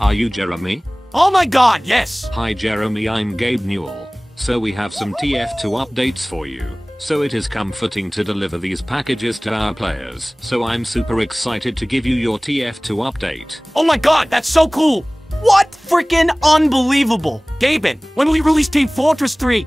Are you Jeremy? Oh my god, yes! Hi Jeremy, I'm Gabe Newell. So we have some TF2 updates for you. So it is comforting to deliver these packages to our players. So I'm super excited to give you your TF2 update. Oh my god, that's so cool! What freaking unbelievable! Gaben, when will you release Team Fortress 3?